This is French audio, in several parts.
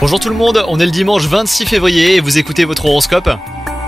Bonjour tout le monde, on est le dimanche 26 février et vous écoutez votre horoscope.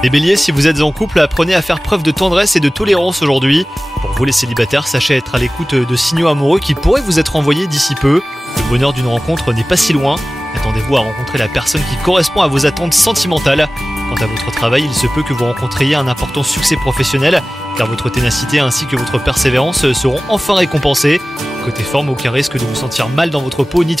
Les béliers, si vous êtes en couple, apprenez à faire preuve de tendresse et de tolérance aujourd'hui. Pour vous les célibataires, sachez être à l'écoute de signaux amoureux qui pourraient vous être envoyés d'ici peu. Le bonheur d'une rencontre n'est pas si loin. Attendez-vous à rencontrer la personne qui correspond à vos attentes sentimentales. Quant à votre travail, il se peut que vous rencontriez un important succès professionnel, car votre ténacité ainsi que votre persévérance seront enfin récompensés. Côté forme, aucun risque de vous sentir mal dans votre peau, ni de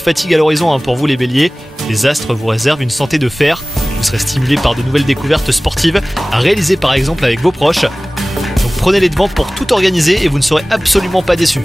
fatigue à l'horizon hein, pour vous les béliers. Les astres vous réservent une santé de fer. Vous serez stimulé par de nouvelles découvertes sportives à réaliser par exemple avec vos proches. Donc prenez les devants pour tout organiser et vous ne serez absolument pas déçus.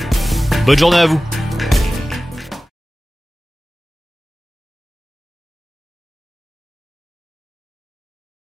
Bonne journée à vous